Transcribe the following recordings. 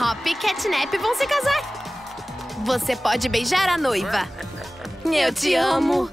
Hop e Catnap vão se casar. Você pode beijar a noiva. Eu te amo.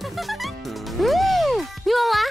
Hum, olá.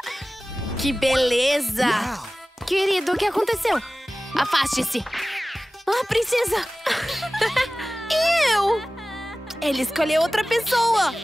que beleza. Querido, o que aconteceu? Afaste-se. Ah, princesa. Eu. Ele escolheu outra pessoa.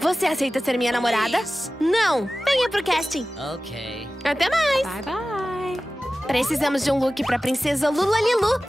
Você aceita ser minha namorada? Não. Venha pro casting. Ok. Até mais. Bye bye. Precisamos de um look pra princesa Lula Lilu.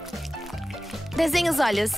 Desenhe os olhos.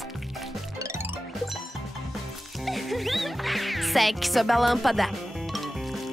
Seque sob a lâmpada.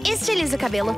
Estilize o cabelo.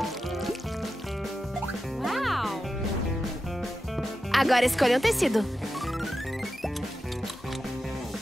Agora escolha um tecido.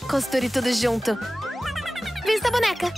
Costure tudo junto. Vista a boneca.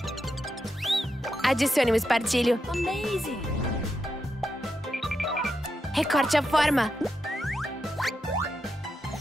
Adicione um espartilho. Amazing. Recorte a forma.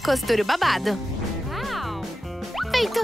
Costure o babado. Feito!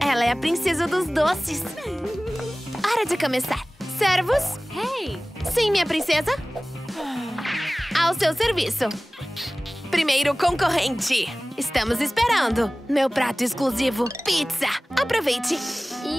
Ela é a princesa dos doces. Hora de começar. Servos? Hey. Sim, minha princesa. Ao seu serviço. Primeiro concorrente. Estamos esperando. Meu prato exclusivo, pizza. Aproveite.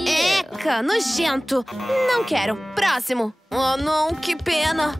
Eca, nojento. Não quero. Próximo. Oh, não, que pena.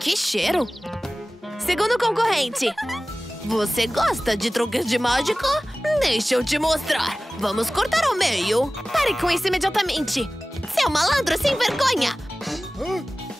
Que cheiro. Segundo concorrente. Você gosta de truques de mágica? Deixa eu te mostrar. Vamos cortar ao meio. Pare com isso imediatamente. Seu malandro sem vergonha.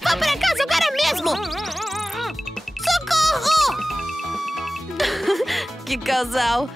Vá para casa agora mesmo. Socorro! que casal.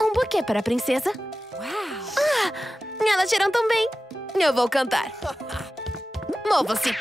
Um buquê para a princesa. Wow. Elas cheiram tão bem. Eu vou cantar. Mova-se.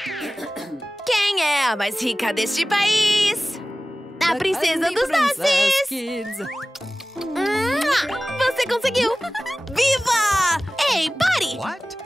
Quem é a mais rica deste país? A princesa dos doces. Mua! Você conseguiu! Viva! Ei, pare! What?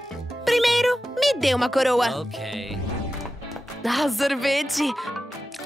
Primeiro, me dê uma coroa. Ok. Ah, sorvete.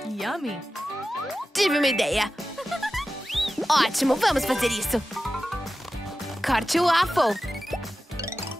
Yummy. Tive uma ideia. Ótimo, vamos fazer isso. Corte o waffle.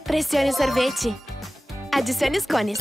Pressione o sorvete. Adicione os cones.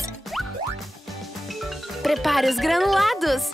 Prepare os granulados.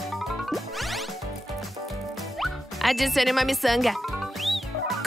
Adicione uma miçanga.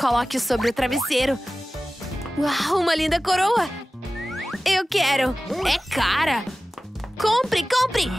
Coloque sobre o travesseiro. Uau, uma linda coroa! Eu quero! É cara! Compre, compre!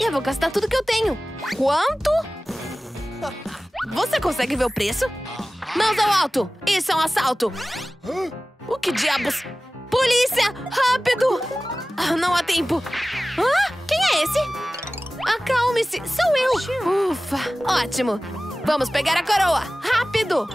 Eu vou gastar tudo que eu tenho. Quanto? Você consegue ver o preço? Mãos ao alto! Isso é um assalto! O que diabos? Polícia! Rápido! Ah, não há tempo! Ah, quem é esse? Acalme-se! Sou eu! Ufa! Ótimo! Vamos pegar a coroa! Rápido!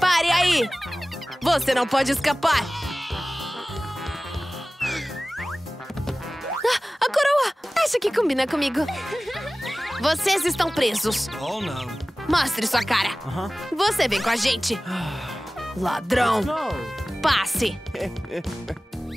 Pare aí! Você não pode escapar! Ah, a coroa! Acho que combina comigo. Vocês estão presos. Oh no. Mostre sua cara. Uh-huh. Você vem com a gente. Ladrão. Passe.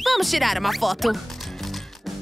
Vamos tirar uma foto.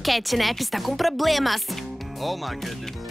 Catnap está com problemas. Oh my goodness.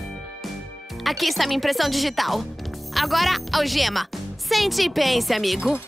Aqui está minha impressão digital. Agora, algema. Sente e pense, amigo.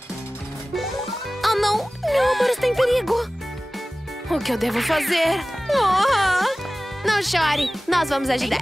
Oh, não. Meu amor está em perigo. O que eu devo fazer? Oh, não chore. Nós vamos ajudar.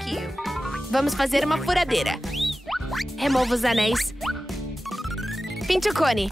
Vamos fazer uma furadeira. Remova os anéis. Pinte o cone.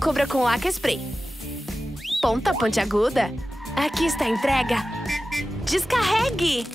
Cubra com laca spray. Ponta pontiaguda. Aqui está a entrega. Descarregue.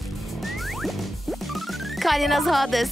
Cole nas rodas.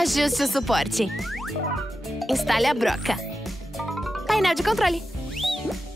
Ajuste o suporte. Instale a broca. Painel de controle.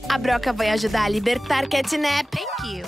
A broca vai ajudar a libertar Catnap. Thank you.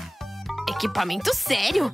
Equipamento sério?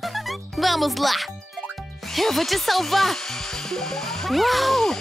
Vamos lá! Eu vou te salvar! Uau!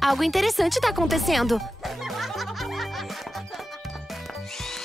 Algo interessante está acontecendo.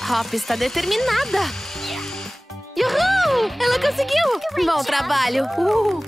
Hop está determinada. Ela conseguiu! Bom trabalho! Uh.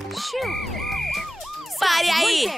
Pare aí!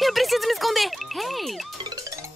Eu preciso me esconder!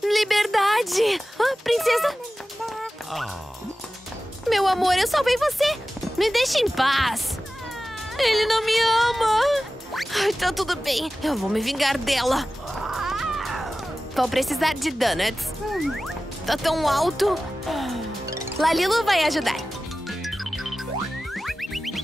Liberdade! Ah, princesa! Meu amor, eu salvei você! Me deixe em paz! Ele não me ama! Ai, tá tudo bem, eu vou me vingar dela! Vou precisar de donuts. Tá tão alto! Lalilu vai ajudar.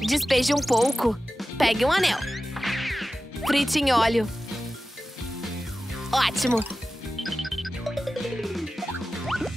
Despeje um pouco. Pegue um anel. Frite em óleo. Ótimo.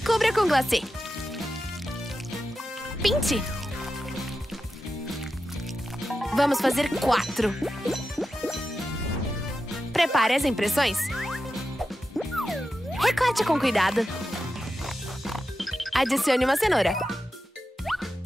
Cubra com glacê. Pinte. Vamos fazer quatro. Prepare as impressões. Recorte com cuidado. Adicione uma cenoura.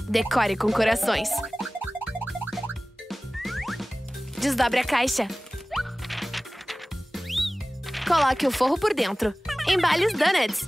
Decore com corações. Desdobre a caixa. Coloque o forro por dentro. Embale os donuts.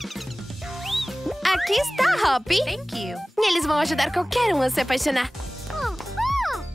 Aqui está, Hoppy. Thank you. Eles vão ajudar qualquer um a se apaixonar.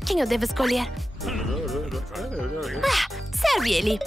Quem eu devo escolher? Ah, serve ele.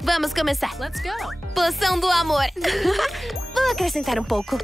Vamos começar. Let's go. Poção do amor. Vou acrescentar um pouco.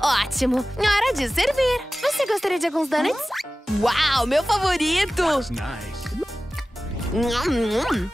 Ótimo. Hora de servir. Você gostaria de alguns donuts? Uau, meu favorito. Nice.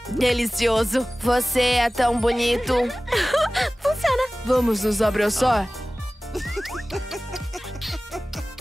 Delicioso. Você é tão bonito. Funciona. Vamos nos abraçar?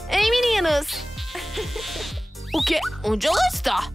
Ei, meninos. O quê? Onde ela está?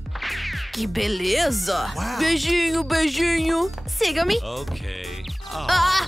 Que beleza. Beijinho, beijinho. Siga-me. Okay. Oh. Ah,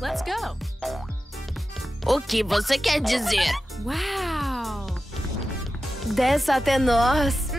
Let's go. o que você quer dizer? Wow. Desça até nós.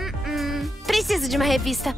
Preciso de uma revista.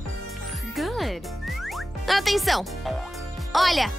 Good. Atenção! Olha!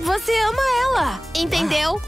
Você ama ela, entendeu?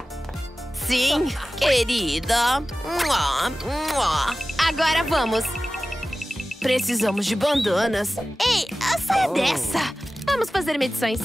Sim, querida. Agora vamos. Precisamos de bandanas. Ei, saia dessa! Vamos fazer medições.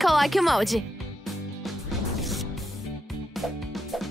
Coloque o molde.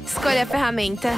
Escolha a ferramenta.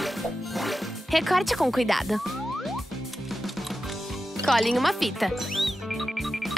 Recorte com cuidado. Cole em uma fita.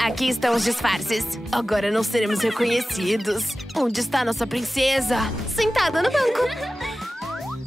Aqui estão os disfarces. Agora não seremos reconhecidos. Onde está nossa princesa? Sentada no banco.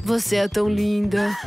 Você é tão linda.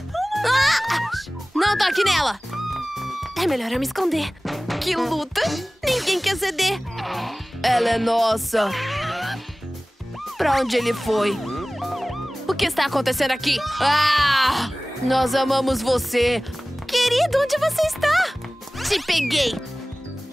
Ah! Não toque nela! É melhor eu me esconder. Que luta! Ninguém quer ceder. Ela é nossa. Pra onde ele foi? O que está acontecendo aqui? Ah! Nós amamos você. Querido, onde você está? Te peguei.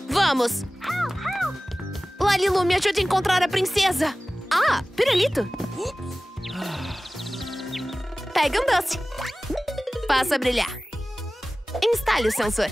Vamos. Lalilu, me ajude a encontrar a princesa. Ah, pirulito. Pega um doce. Faça brilhar. Instale o sensor.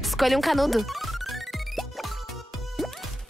Escolha um canudo.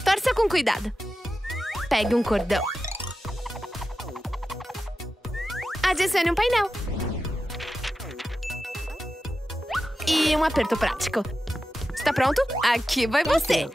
Torça com cuidado. Pegue um cordão. Adicione um painel. E um aperto prático. Está pronto? Aqui vai você.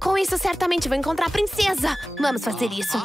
Com isso, certamente vou encontrar a princesa. Vamos fazer isso.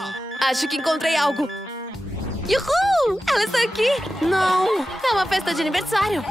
Acho que encontrei algo. Uhul! Ela está aqui! Não! É uma festa de aniversário.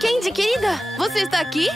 Candy, querida, você está aqui?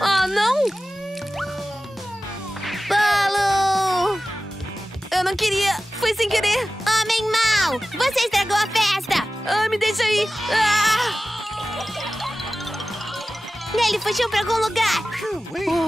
Ah, não! Balu! Eu não queria. Foi sem querer. Homem mau! Você estragou a festa! Ah, me deixa aí! Ah! Ele fugiu pra algum lugar!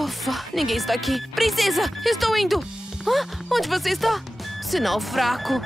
Ufa, ninguém está aqui. Princesa, estou indo! Ah, onde você está? Sinal fraco.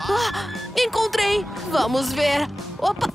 Ah, encontrei! Vamos ver. Opa!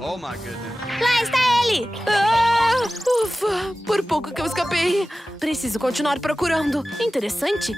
Oh my goodness. Lá está ele! Ah, ufa! Por pouco que eu escapei. Preciso continuar procurando. Interessante.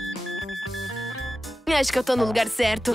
Acho que eu tô no lugar certo.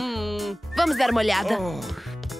Vamos dar uma olhada.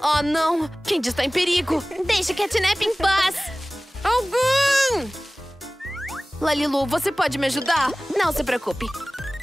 Oh, não! Candy está em perigo! Deixa Catnap em paz! Algum! Lalilu, você pode me ajudar? Não se preocupe.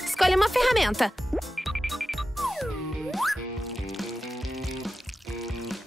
Escolha uma ferramenta.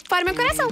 Forme o coração.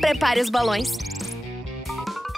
Prepare os balões.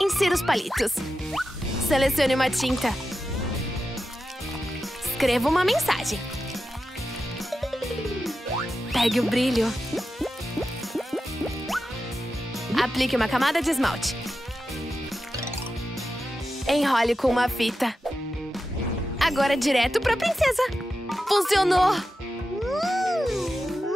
Insira os palitos. Selecione uma tinta. Escreva uma mensagem. Pegue o brilho. Aplique uma camada de esmalte. Enrole com uma fita. Agora direto pra princesa. Funcionou!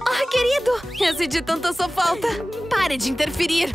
Ah, querido! Eu senti tanta sua falta. Pare de interferir.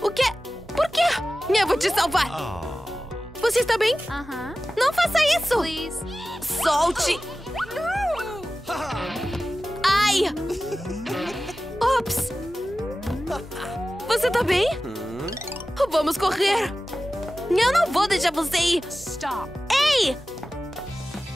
O quê? Por quê? Eu vou te salvar. Oh. Você está bem? Não faça isso! Please. Solte! Ai! Ops! Você tá bem? Vamos correr! Eu não vou deixar você ir! Stop. Ei!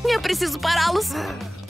Eu preciso pará-los!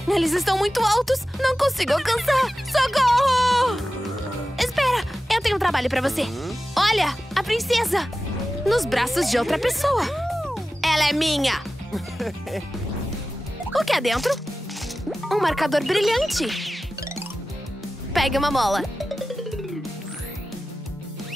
Eles estão muito altos! Não consigo alcançar! Socorro! Espera! Eu tenho um trabalho pra você! Olha! A princesa! Nos braços de outra pessoa! Ela é minha! O que é dentro? Um marcador brilhante! Pegue uma mola!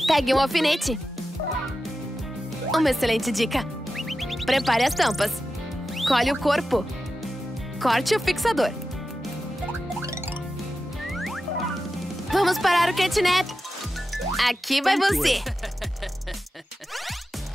Pegue um alfinete! Uma excelente dica! Prepare as tampas! Colhe o corpo! Corte o fixador! Vamos parar o catnap! Aqui vai você!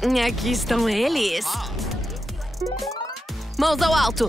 Aqui estão eles! Mãos ao alto!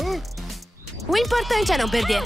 O importante é não perder!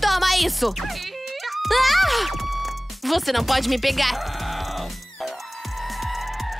Toma isso! Ah! Você não pode me pegar!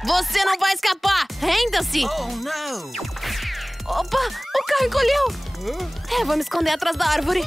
Você não vai escapar! Renda-se! Oh no! Opa! O carro encolheu! É, vou me esconder atrás da árvore.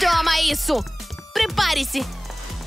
Toma isso! Prepare-se!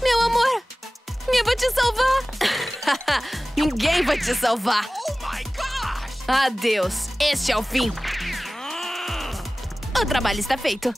Meu amor! Eu vou te salvar! Ninguém vai te salvar! Oh my gosh! Adeus! Este é o fim! O trabalho está feito!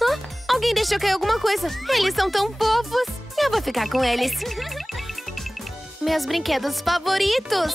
Hã? Alguém deixou cair alguma coisa! Eles são tão fofos! Eu vou ficar com eles! Meus brinquedos favoritos!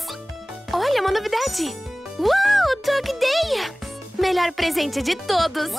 Olha, uma novidade! Uau! Dog Day! Melhor presente de todos!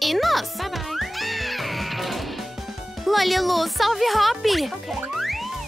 E nós? Bye bye. Lolilu, salve Hop! Okay.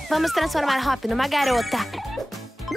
Vamos transformar Hop numa garota!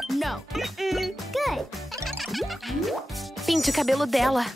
No. Pinte o cabelo dela.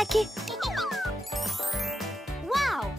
Seque. Wow.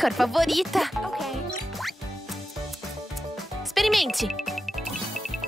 Cor favorita. Okay. Experimente.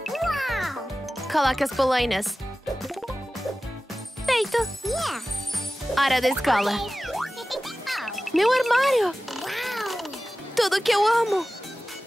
Wow. Coloque as polainas. Feito. Yeah. Hora da escola. Meu armário. Wow. Tudo que eu amo.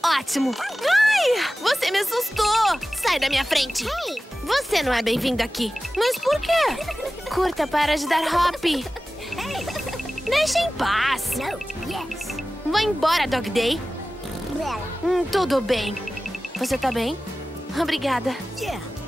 Ótimo. Ai, você me assustou. Sai da minha frente. Hey. Você não é bem-vindo aqui. Mas por quê? Curta para ajudar Hop. Deixa em paz. Vá embora, Dog Day. Hum, tudo bem. Você tá bem? Obrigada.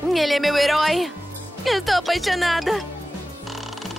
Ele é meu herói. Estou apaixonada.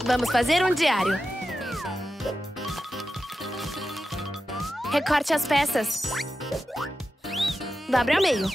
Vamos fazer um diário. Recorte as peças. Dobre ao meio.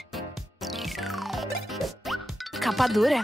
Capa dura.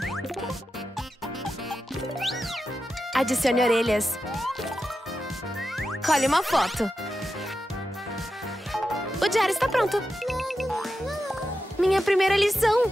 Adicione orelhas. Colhe uma foto. O diário está pronto. Minha primeira lição.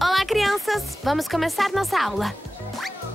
Olá, crianças! Vamos começar nossa aula.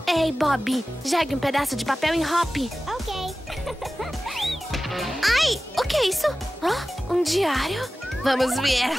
Ei, Bob, jogue um pedaço de papel em Hop. Okay. Ai, o que é isso? Hã? Um diário? Vamos ver.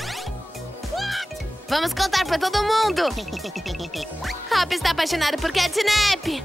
Vamos contar pra todo mundo. Hop está apaixonado por Catnap.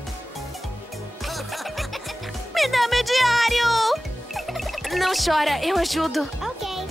Me dá meu diário. Não chora, eu ajudo. Okay.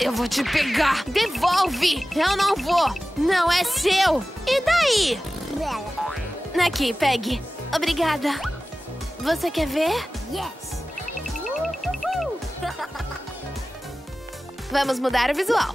Eu vou te pegar. Devolve. Eu não vou. Não é seu. E daí? Aqui, pegue. Obrigada. Você quer ver? Yes. Vamos mudar o visual.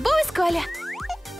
Boa escolha.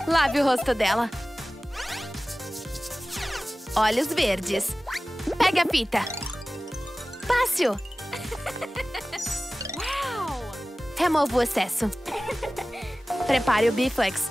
Lave o rosto dela. Olhos verdes. Pegue a fita. Fácil. Wow. Remova o excesso. Prepare o biflex.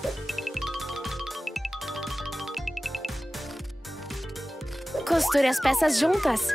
Costure as peças juntas.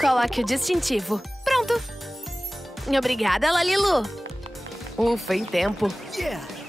Coloque o distintivo. Pronto. Obrigada, Lalilu. Ufa, em tempo.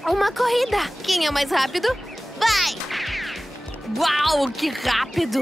Uma corrida. Quem é mais rápido? Uau, que rápido!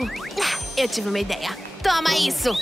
Eu tive uma ideia. Toma isso!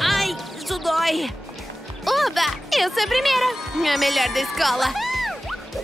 Ai, isso dói! Oba, eu sou a primeira! A melhor da escola!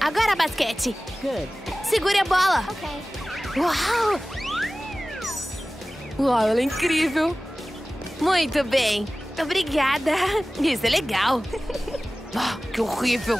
Agora basquete! Good. Segure a bola! Uau! Uau, ela é incrível! Muito bem! Obrigada! Isso é legal! Ah, que horrível!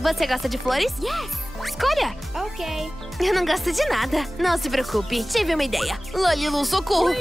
Você gosta de flores? Yes. Escolha! Okay. Eu não gosto de nada. Não se preocupe, tive uma ideia. Lalilu, socorro!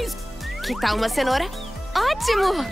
Que tal uma cenoura? Ótimo!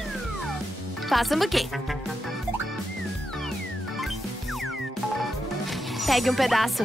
Faça um buquê. Pegue um pedaço.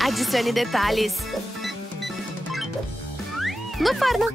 Adicione detalhes. No forno.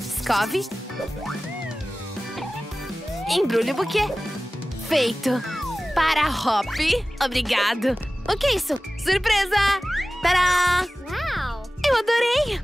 Escove. Embrulhe o buquê. Feito. Para Hop. Obrigado. O que é isso? Surpresa! Tadá! Wow. Eu adorei!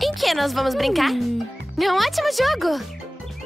em que nós vamos brincar? É um ótimo jogo!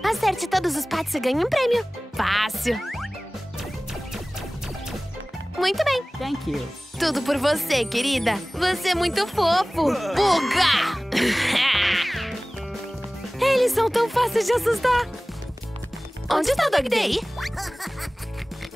Acerte todos os patos e ganhe um prêmio. Fácil. Muito bem. Thank you. Tudo por você, querida. Você é muito fofo. Buga! Eles são tão fáceis de assustar. Onde está o Dog Day?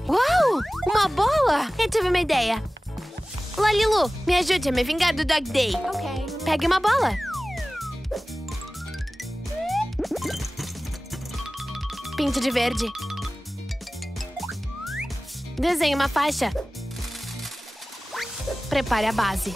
Uau! Uma bola! Eu tive uma ideia. Lalilu, me ajude a me vingar do Dog Day. Okay. Pegue uma bola. Pinte de verde. Desenhe uma faixa. Prepare a base.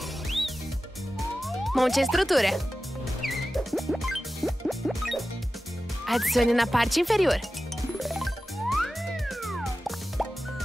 Monte a estrutura. Adicione na parte inferior.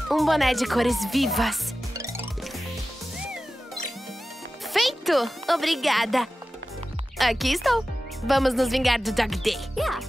Um boné de cores vivas. Feito! Obrigada! Aqui estou. Vamos nos vingar do Dog Day. Yeah.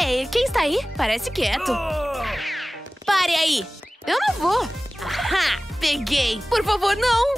Ei, quem está aí? Parece quieto. Pare aí! Eu não vou! Ahá! Peguei! Por favor, não!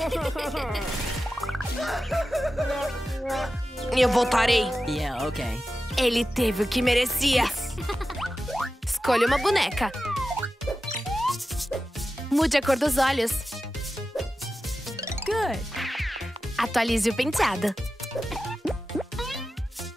Eu voltarei! Yeah, okay. Ele teve o que merecia! Escolha uma boneca. Mude a cor dos olhos. Good. Atualize o penteado.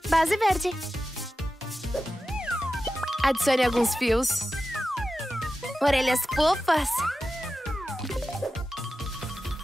Base verde. Adicione alguns fios. Orelhas fofas.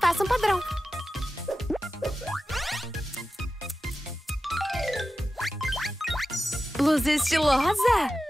Faça um padrão. Blusa estilosa.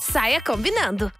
Saia combinando.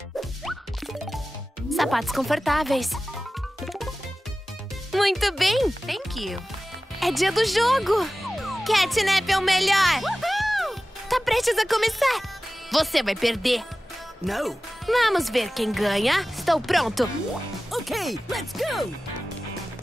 Sapatos confortáveis. Muito bem. Thank you. É dia do jogo! Catnap é o melhor! Tá prestes a começar! Você vai perder! No. Vamos ver quem ganha! Estou pronto! Okay, let's go.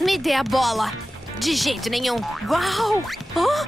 Me dê a bola! De jeito nenhum! Uau! Oh!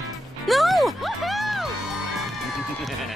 Não!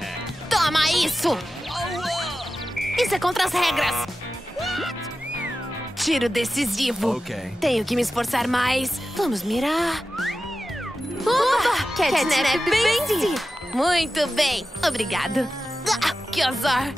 Toma isso! Isso é contra as regras! Tiro decisivo! Okay. Tenho que me esforçar mais. Vamos mirar. Oba! Catnap vence! Muito bem, obrigado. Ah, que azar!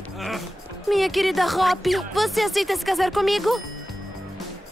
Minha querida Hop, você aceita se casar comigo?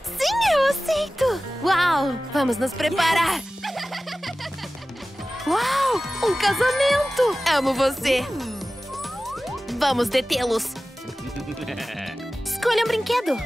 Sim, eu aceito! Uau! Vamos nos preparar! Uau! Um casamento! Amo você! Vamos detê-los! Escolha um brinquedo!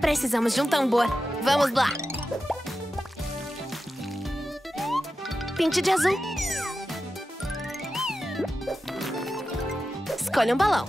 Precisamos de um tambor. Vamos lá! Pinte de azul. Escolha um balão.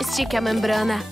Estique a membrana.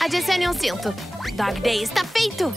Adicione um cinto. Dog Day está feito!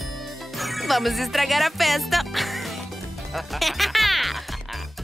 Vamos estragar a festa!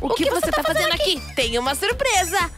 o, que, você está fazendo aqui? Tem uma surpresa!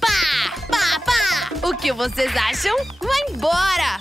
Pá! Pá! Pá! O que vocês acham? Vai embora!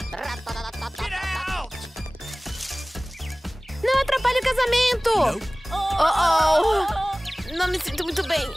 Não atrapalhe o casamento! Oh, oh! Não me sinto muito bem.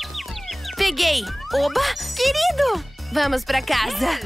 Peguei! Oba! Querido! Vamos pra casa!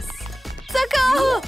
Socorro!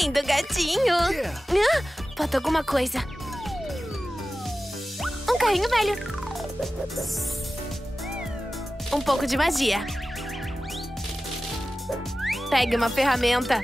Lindo gatinho! Ah, falta alguma coisa. Um carrinho velho. Um pouco de magia. Pegue uma ferramenta.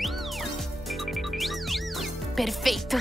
Perfeito.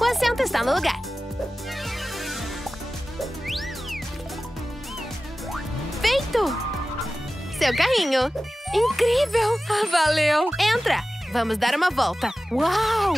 O assento está no lugar. Feito! Seu carrinho. Incrível! Ah, valeu! Entra! Vamos dar uma volta. Uau!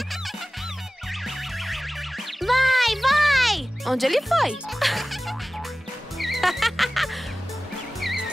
Vai, vai! Onde ele foi?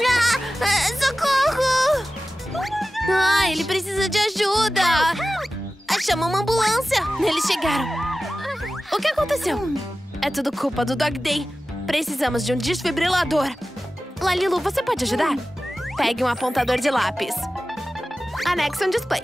ah, ah, socorro! Ah, ele precisa de ajuda! Ah, Chama uma ambulância! Eles chegaram. O que aconteceu? É tudo culpa do Dog Day. Precisamos de um desfibrilador. Lalilu, você pode ajudar? Pegue um apontador de lápis. Anexe um display.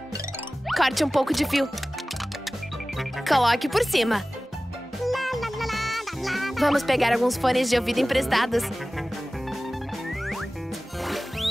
Corte um pouco de fio. Coloque por cima. Vamos pegar alguns fones de ouvido emprestados.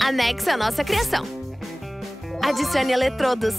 Anexe a nossa criação. Adicione eletrodos.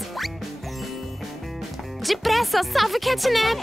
Depressa, salve Catnap!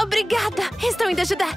Obrigada! Estou indo ajudar.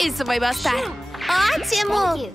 Isso vai bastar. Ótimo!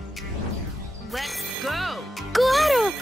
Let's go. Claro!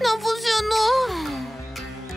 Não funcionou!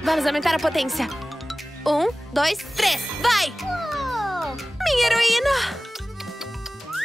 Vamos aumentar a potência. Um, dois, três, vai! Minha heroína!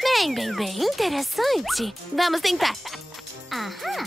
Bem, bem, bem interessante. Vamos tentar. aha.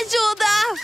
Ajuda!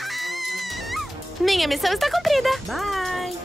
Minha missão está cumprida. Bye.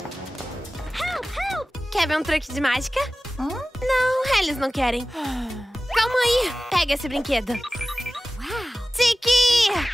Help, help. Quer ver um truque de mágica? Hã? Não, eles não querem. Calma aí. Pega esse brinquedo. Wow. Tiki!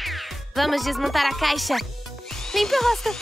Vamos desmontar a caixa. Limpe o rosto.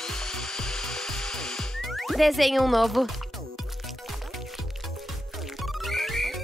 Desenhe um novo.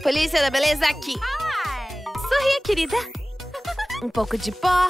Polícia da beleza aqui. Sorria, querida. Um pouco de pó.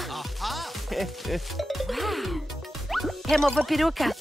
Remova a peruca.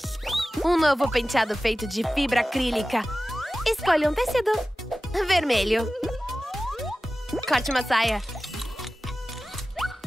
Um novo penteado feito de fibra acrílica. Escolha um tecido. Vermelho. Corte uma saia.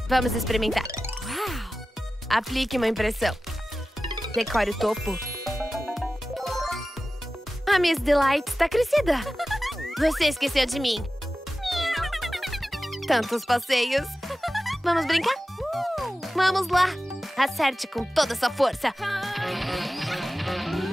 Vamos experimentar. Aplique uma impressão. Decore o topo. A Miss Delight está crescida. Você esqueceu de mim. Tantos passeios. Vamos brincar? Vamos lá. Acerte com toda a sua força.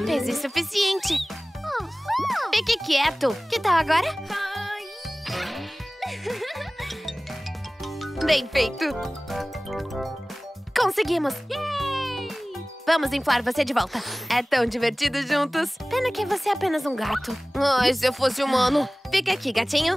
Fez o suficiente. Fique quieto. Que tal agora? Bem feito. Conseguimos. Vamos inflar você de volta. É tão divertido juntos. Pena que você é apenas um gato. Ai, se eu fosse humano. Fica aqui, gatinho.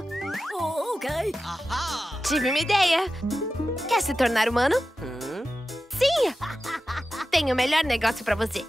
Oh, okay. Aha. Tive uma ideia. Quer se tornar humano? Sim! Tenho o melhor negócio pra você.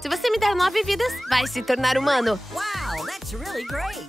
Se você me der nove vidas, vai se tornar humano. Wow, that's really great.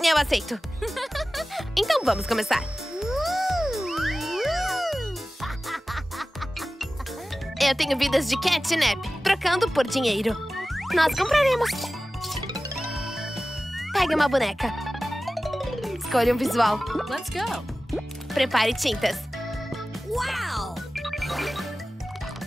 Eu aceito. Então vamos começar. Eu tenho vidas de catnap, trocando por dinheiro. Nós compraremos. Pegue uma boneca. Escolha um visual. Let's go. Prepare tintas. Wow.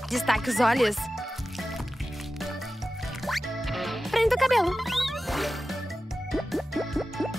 Destaque os olhos. Prenda o cabelo.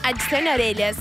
Adicione orelhas.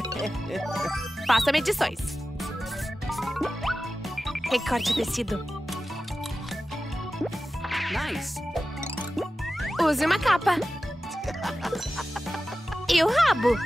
Faça medições. Recorte o tecido. Nice. Use uma capa. E o rabo.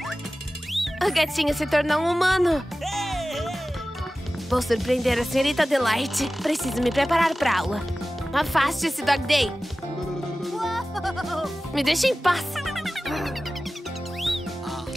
O gatinho se tornou um humano. Vou surpreender a senhorita Delight. Preciso me preparar para aula. Afaste esse Dog Day. Me deixe em paz.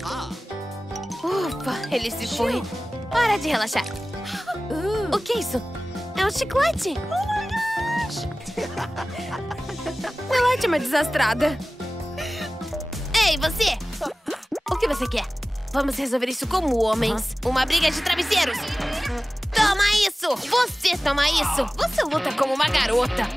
Aha. Ufa, ele se foi. Hora de relaxar. O que é isso? É um chiclete. Delight é uma desastrada. Ei, você! O que você quer? Vamos resolver isso como homens. Uma briga de travesseiros. Toma isso! Você toma isso! Você luta como uma garota.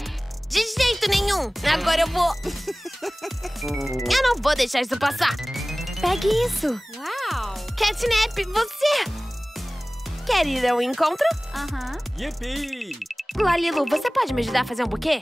De jeito nenhum! Agora eu vou... Eu não vou deixar isso passar. Pegue isso. Wow. Catnap, você! Quer ir ao encontro? Uh-huh. Yippee. Lalilu, você pode me ajudar a fazer um buquê?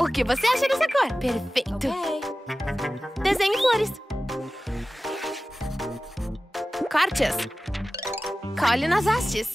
O que você acha dessa cor? Perfeito. Desenhe flores. Corte-as. Cole nas hastes.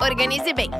Organize bem.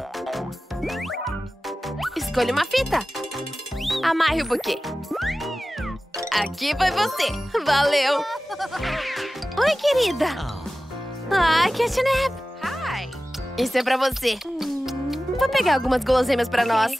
Escolha uma fita. Amarre o buquê. Aqui foi você. Valeu. Oi, querida. Catnap! Hi. Isso é pra você. Vou pegar algumas guloseimas pra nós.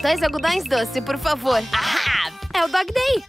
Dois algodões doce, por favor. Ahá! É o Dog Day.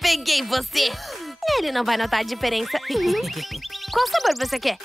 Peguei você. Ele não vai notar a diferença. Qual sabor você quer?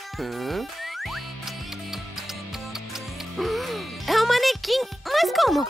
É um manequim. Mas como?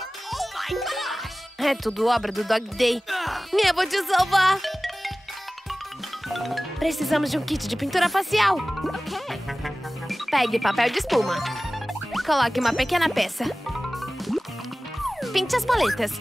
É tudo obra do Dog Day. Eu vou te salvar. Precisamos de um kit de pintura facial. Okay. Pegue papel de espuma. Coloque uma pequena peça. Pinte as paletas.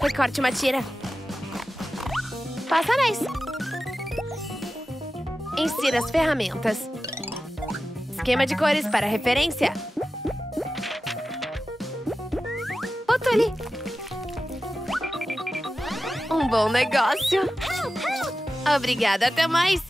Recorte uma tira. Faça anéis. Insira as ferramentas. Esquema de cores para referência. Rotule. Um bom negócio. Obrigada, até mais.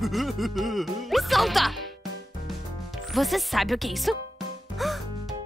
Me solta! Você sabe o que é isso?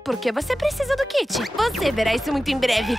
Por que você precisa do kit? Você verá isso muito em breve.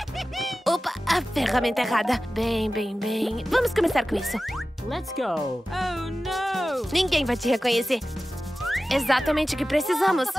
Opa, a ferramenta errada. Bem, bem, bem. Vamos começar com isso. Let's go. Oh no. Ninguém vai te reconhecer. Exatamente o que precisamos.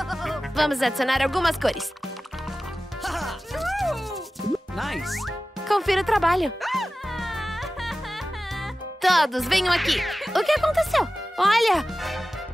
Vamos adicionar algumas cores. Nice. Confira o trabalho. Todos, venham aqui. O que aconteceu? Olha!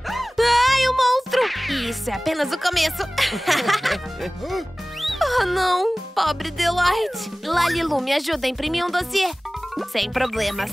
Ai, um monstro! Isso é apenas o começo. oh, não. Pobre Delight. Lalilu, me ajuda a imprimir um dossiê. Sem problemas.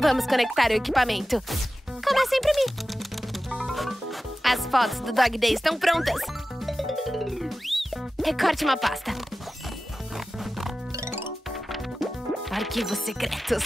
Vamos conectar o equipamento. Comece a imprimir. As fotos do Dog Day estão prontas. Recorte uma pasta. Arquivos secretos.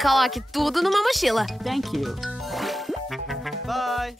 Coloque tudo numa mochila. Thank you. Bye.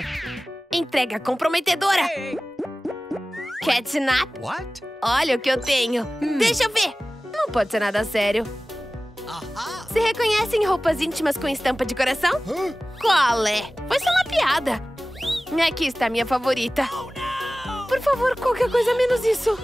Entrega comprometedora. Catnap, What? olha o que eu tenho. Deixa eu ver. Não pode ser nada sério. Se reconhecem roupas íntimas com estampa de coração? Qual é? Foi só uma piada. Aqui está a minha favorita. Por favor, qualquer coisa menos isso.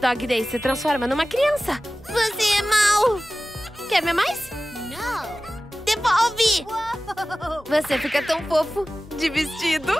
Dog Day se transforma numa criança. Você é mau. Quer ver mais? No. Devolve! Você fica tão fofo de vestido.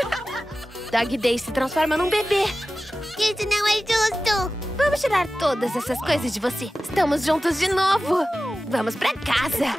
Dog Day se transforma num bebê. Isso não é justo. Vamos tirar todas essas coisas de você. Estamos juntos de novo. Vamos pra casa.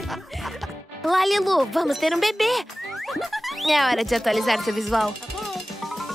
Lalilu, vamos ter um bebê. É hora de atualizar seu visual.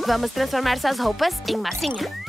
Vamos transformar suas roupas em massinha.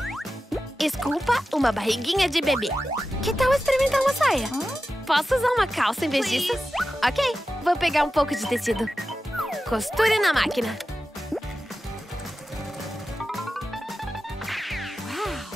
Esculpa uma barriguinha de bebê. Que tal experimentar uma saia? Posso usar uma calça em vez disso? Ok, vou pegar um pouco de tecido. Costure na máquina.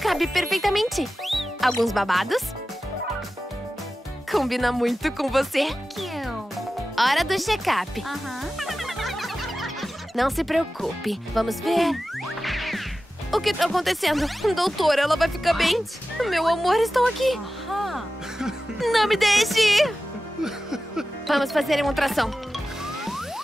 Cabe perfeitamente. Alguns babados. Combina muito com você. Hora do check-up. Não se preocupe. Vamos ver. O que tá acontecendo? Doutora, ela vai ficar bem? Meu amor, estou aqui. Não me deixe! Vamos fazer uma ultrassom.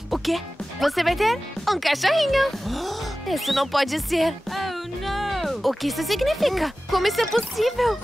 O quê? Você vai ter um cachorrinho. Isso não pode ser. Oh no. O que isso significa? Como isso é possível?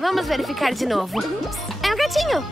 Vamos verificar de novo. É um gatinho.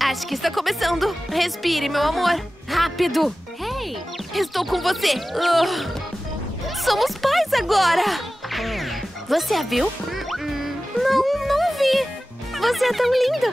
Acho que está começando. Respire, meu amor. Rápido. Hey. Estou com você. Ah, somos pais agora. Você a viu? Não, não vi. Você é tão linda.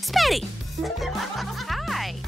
Espere. Hi.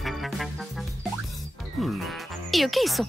E o que é isso?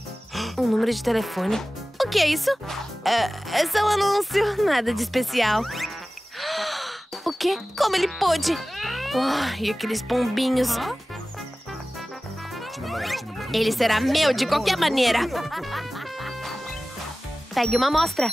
Um número de telefone. O que é isso? É, é só um anúncio. Nada de especial. O quê? Como ele pôde? Ah, e aqueles pombinhos. Ele será meu de qualquer maneira. Pegue uma amostra.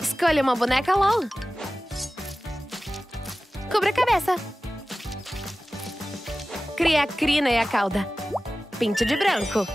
Escolha uma boneca LOL. Cubra a cabeça. Crie a crina e a cauda. Pinte de branco.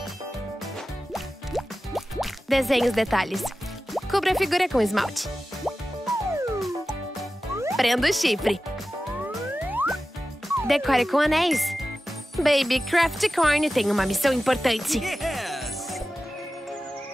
Desenhe os detalhes. Cubra a figura com esmalte. Prenda o chifre. Decore com anéis. Baby Craft Corn tem uma missão importante.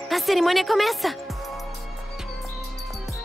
A cerimônia começa.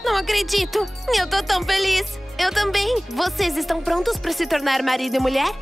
Não acredito! Eu tô tão feliz! Eu também. Vocês estão prontos para se tornar marido e mulher?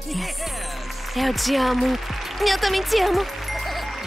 Eu te amo. Eu também te amo.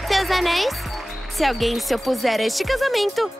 Seus anéis? Se alguém se opuser a este casamento,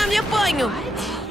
eu me oponho.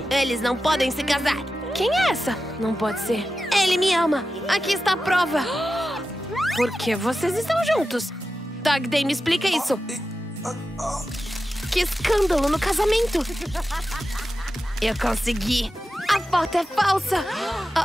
Eles não podem se casar. Quem é essa? Não pode ser. Ele me ama. Aqui está a prova. Por que vocês estão juntos? Dog Day, me explica isso. Que escândalo no casamento. Eu consegui. A foto é falsa.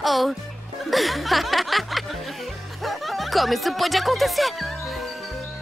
Oh, oh. Como isso pode acontecer?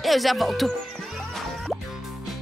Eu já volto.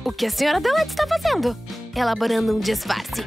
O que a senhora Adelaide está fazendo? Elaborando um disfarce.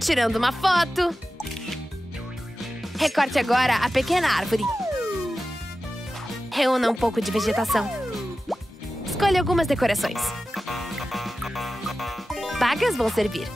Tirando uma foto. Recorte agora a pequena árvore. Reúna um pouco de vegetação. Escolha algumas decorações. Vão servir.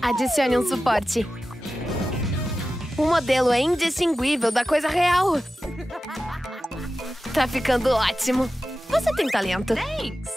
Adicione um suporte. O modelo é indistinguível da coisa real. Tá ficando ótimo. Você tem talento. Thanks.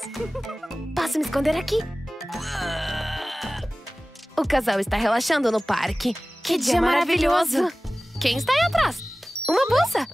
Posso me esconder aqui? O casal está relaxando no parque. Que dia maravilhoso! Quem está aí atrás? Uma bolsa!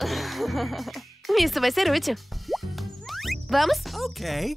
Isso vai ser útil. Vamos? Okay.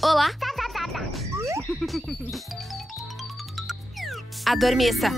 Olá! Adormeça!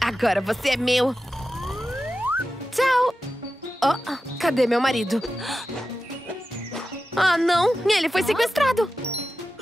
Agora você é meu! Tchau! Oh, cadê meu marido? Ah, não! Ele foi sequestrado!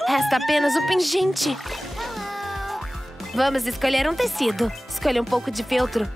Resta apenas o pingente. Vamos escolher um tecido. Escolha um pouco de feltro.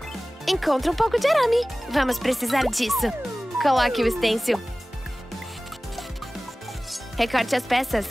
Encontre um pouco de arame. Vamos precisar disso. Coloque o stencil. Recorte as peças.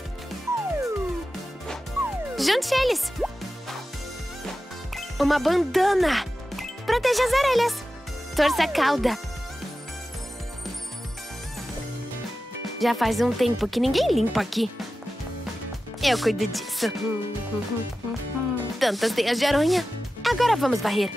Junte eles. Uma bandana. Proteja as orelhas. Torça a cauda. Já faz um tempo que ninguém limpa aqui. Eu cuido disso. Tantas teias de aranha. Agora vamos varrer.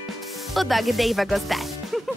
O Dog Day vai gostar.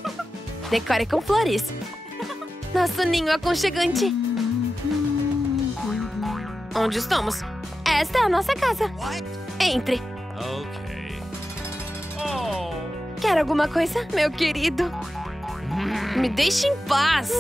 Decore com flores. Nosso ninho aconchegante. Onde estamos? Esta é a nossa casa. Entre. Okay. Oh. Quer alguma coisa, meu querido? Me deixe em paz.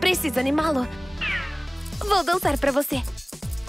Preciso animá-lo. Vou dançar pra você.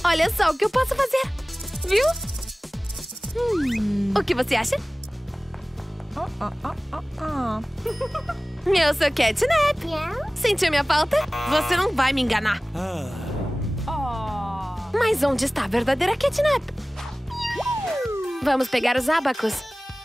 Olha só o que eu posso fazer. Viu? O que você acha? Eu sou Catnap. Sentiu minha falta? Você não vai me enganar. Ah. Mas onde está a verdadeira Catnap? Vamos pegar os abacos.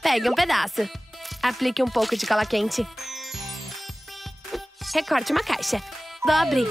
Pegue um pedaço. Aplique um pouco de cola quente. Recorte uma caixa. Dobre.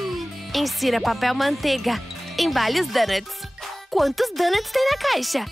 Insira papel manteiga. Embale os donuts. Quantos donuts tem na caixa?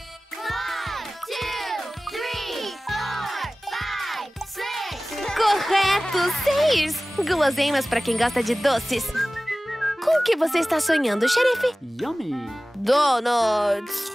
Correto! Seis! Guloseimas para quem gosta de doces. Com o que você está sonhando, xerife? Yummy. Donuts!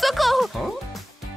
Socorro!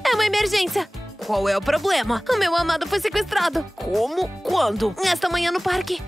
É uma emergência! Qual é o problema? O meu amado foi sequestrado. Como? Quando? Esta manhã no parque.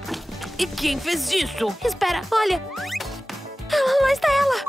E quem fez isso? Espera, olha. Lá está ela.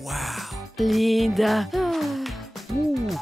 Wow. Linda.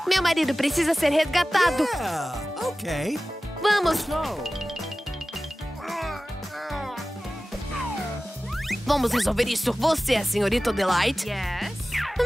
Meu marido precisa ser resgatado. Yeah. Okay. Vamos! Vamos resolver isso. Você é a senhorita Adelaide? Yes.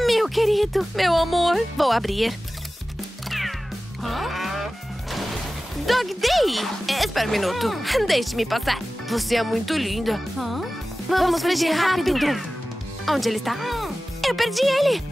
Meu querido, meu amor. Vou abrir. Dog Day! Espera um minuto. Deixe-me passar. Você é muito linda. Vamos fugir rápido. Onde ele está? Eu perdi ele.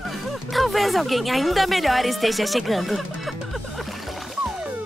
Talvez alguém ainda melhor esteja chegando.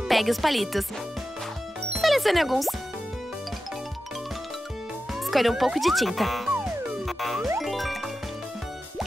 Pegue os palitos. Selecione alguns. Escolha um pouco de tinta.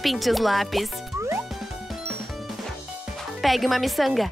Pinte os lápis. Pegue uma miçanga.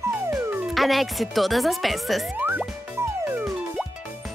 Anexe todas as peças.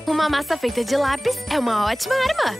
Uma massa feita de lápis é uma ótima arma.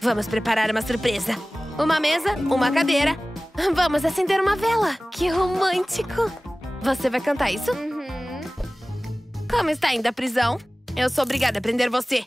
Vamos preparar uma surpresa. Uma mesa, uma cadeira. Vamos acender uma vela. Que romântico. Você vai cantar isso? Como está indo a prisão? Eu sou obrigada a prender você.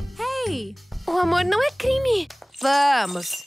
Hey. O amor não é crime. Vamos.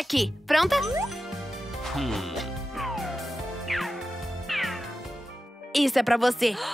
Aqui, pronta? Isso é pra você.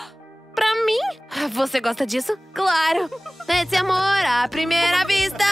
Pra mim? Você gosta disso? Claro! Esse amor à primeira vista!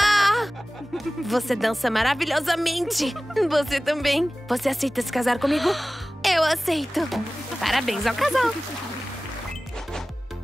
Você dança maravilhosamente! Você também! Você aceita se casar comigo? Eu aceito! Parabéns ao casal!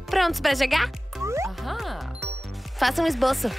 Prontos pra jogar? Faça um esboço.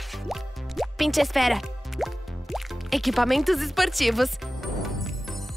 Pinte a esfera. Equipamentos esportivos.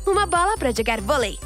Uma bola pra jogar vôlei.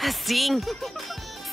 Assim.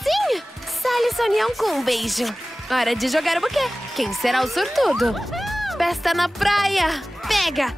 Sim! Sale sua união com um beijo. Hora de jogar o buquê. Quem será o sortudo? Festa na praia. Pega.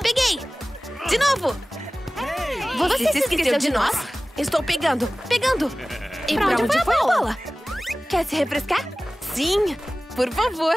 Peguei. De novo. Você, se esqueceu de nós? Estou pegando. Pegando. E pra, onde, foi a bola? Quer se refrescar? Sim. Por favor.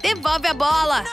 Devolve a bola.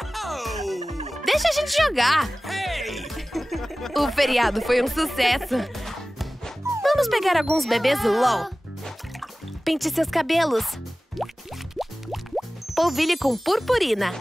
Deixa a gente jogar. O feriado foi um sucesso. Vamos pegar alguns bebês LOL. Pinte seus cabelos. Polvilhe com purpurina.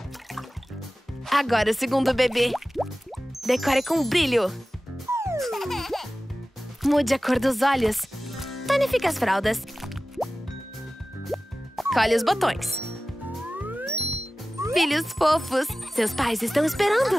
Agora o segundo bebê. Decore com brilho. Mude a cor dos olhos. Tonifique as fraldas. Colhe os botões. Filhos fofos, seus pais estão esperando.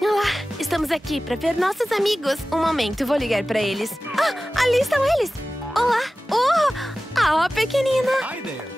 Olá, estamos aqui para ver nossos amigos. Um momento, vou ligar para eles. Ah, ali estão eles. Olá. Oh, ah, pequenina. Hi there.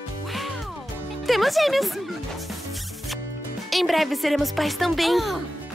Temos gêmeos. Em breve seremos pais também.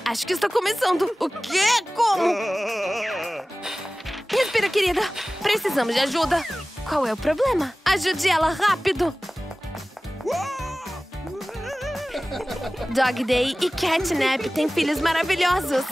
Acho que está começando. O quê? Como? Respira, querida. Precisamos de ajuda. Qual é o problema? Ajude ela rápido. Dog Day e Catnap têm filhos maravilhosos.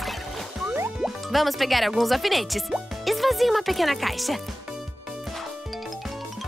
Vamos pegar alguns alfinetes. Esvazie uma pequena caixa.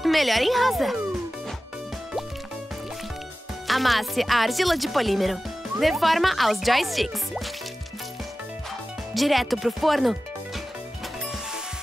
Melhor em rosa. Amasse a argila de polímero. Dê forma aos joysticks. Direto pro forno.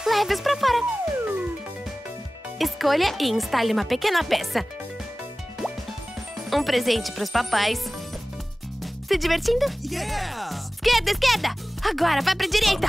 Leve-os pra fora. Escolha e instale uma pequena peça. Um presente pros papais. Se divertindo? Yeah. Esquerda, esquerda! Agora vai pra direita!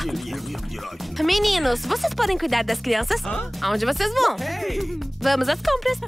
Meninos, vocês podem cuidar das crianças? Aonde vocês vão? Hey. Vamos às compras!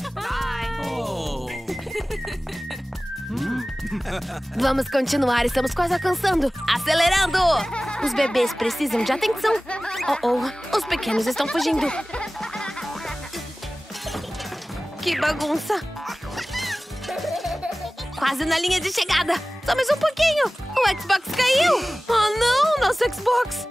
Oh. Vamos continuar, estamos quase alcançando! Acelerando! Os bebês precisam de atenção! Oh, oh, os pequenos estão fugindo! Que bagunça! Quase na linha de chegada! Só mais um pouquinho! O Xbox caiu! Oh não, nosso Xbox!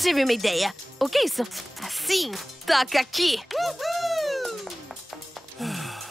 Tive uma ideia! O que é isso? Assim! Toca aqui!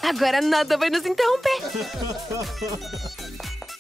Agora nada vai nos interromper!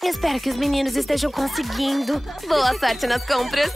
Espero que os meninos estejam conseguindo. Boa sorte nas compras!